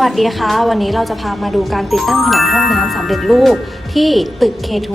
วัสดีค่ะ วันนี้เราจะพามาดูการติดตั้งผนังห้องน้ำสำเร็จรูป ที่ตึก K2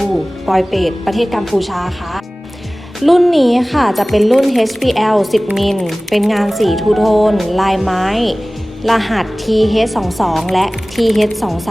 ปอยเปตประเทศกัมพูชาค่ะ รุ่นนี้ค่ะจะเป็นรุ่น HPL 10 มิล เป็นงานสีทูโทน ลายไม้ รหัส TH22 และ TH23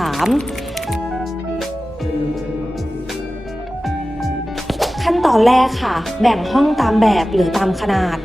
ขั้นตอนแรกค่ะ แบ่งห้องตามแบบหรือตามขนาด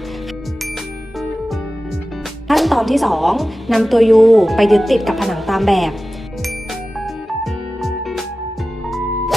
ขั้นตอนที่ 2นำตัวยูไปยึดติดกับผนังตามแบบ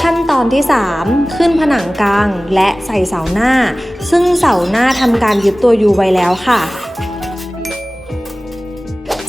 ขั้นตอนที่ 3 ขึ้นผนังกลางและใส่เสาหน้า ซึ่งเสาหน้าทำการยึดตัวยูไว้แล้วค่ะ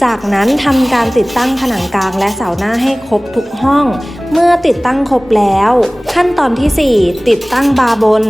จากนั้นทำการติดตั้งผนังกลางและเสาหน้าให้ครบทุกห้อง เมื่อติดตั้งครบแล้ว ขั้นตอนที่ 4 ติดตั้งบาร์บน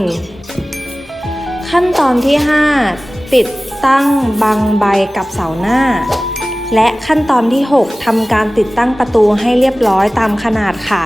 ขั้นตอนที่ 5 ติด ตั้งบังใบกับเสาหน้า และขั้นตอนที่ 6ทำการติดตั้งประตูให้เรียบร้อยตามขนาดค่ะ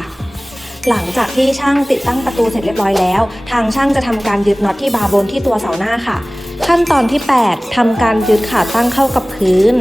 หลังจากที่ช่างติดตั้งประตูเสร็จเรียบร้อยแล้ว ทางช่างจะทำการยึดน็อตที่บาร์บนที่ตัวเสาหน้าค่ะ ขั้นตอนที่ 8ทำการยึดขาตั้งเข้ากับพื้น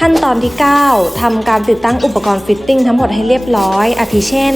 ขั้นตอนที่ 9ทำการติดตั้งอุปกรณ์ฟิตติ้งทั้งหมดให้เรียบร้อย อาทิเช่น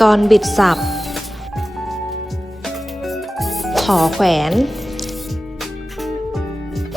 กรบิดสับ ขอแขวน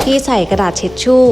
ที่ใส่กระดาษเช็ดชู่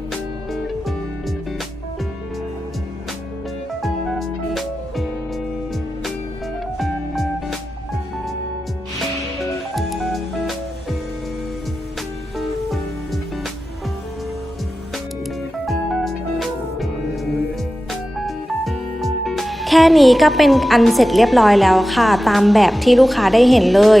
ค่นี้ก็เป็นอันเสร็จเรียบร้อยแล้วค่ะ ตามแบบที่ลูกค้าได้เห็นเลย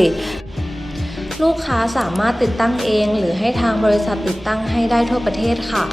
ลูกค้าสามารถติดตั้งเอง หรือให้ทางบริษัทติดตั้งให้ได้ทั่วประเทศค่ะ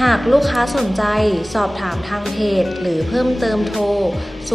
หากลูกค้าสนใจสอบถามทางเพจ หรือเพิ่มเติมโทร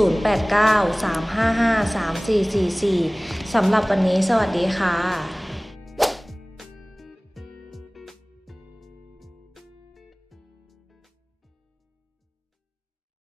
089 355 3444 สำหรับวันนี้สวัสดีค่ะ